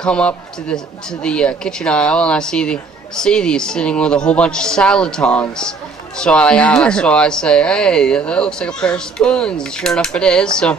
come up to the to the uh, kitchen aisle and I see the see these sitting with a whole bunch of salad tongs. So I uh, so I say, hey, that looks like a pair of spoons. And sure enough, it is. So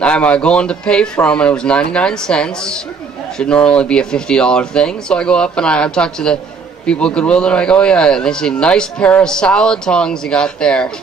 I'm uh, going to pay for them, and it was 99 cents. Should normally be a $50 thing. So I go up and I, I talk to the people at Goodwill. They're like, oh yeah. And they say, nice pair of salad tongs you got there.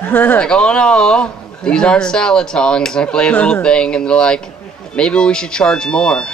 Like, oh no, these aren't salad tongs. I play a little thing, and they're like, maybe we should charge more.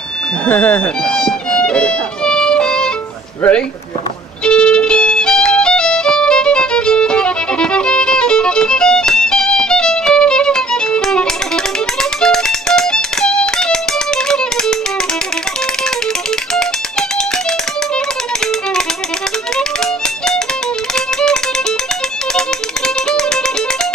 Ready?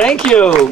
Thank you.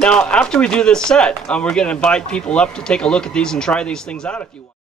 Now, after we do this set, um, we're going to invite people up to take a look at these and try these things out if you want.